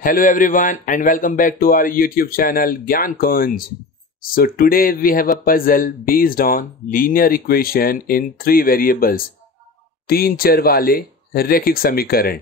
Hello everyone and welcome back to our YouTube channel Gyan Kunj. So today we have a puzzle based on linear equation in three variables. तीन चर वाले रैखिक समीकरण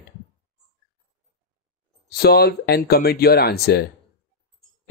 Solve and comment your answer.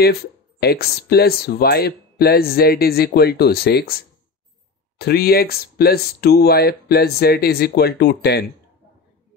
If x plus y plus z is equal to 6, 3x plus 2y plus z is equal to 10,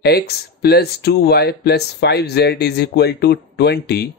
x plus 2y plus 5z is equal to 20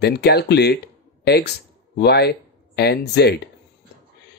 then calculate x y and z.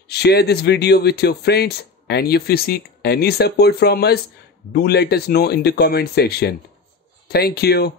Share this video with your friends and if you seek any support from us do let us know in the comment section. Thank you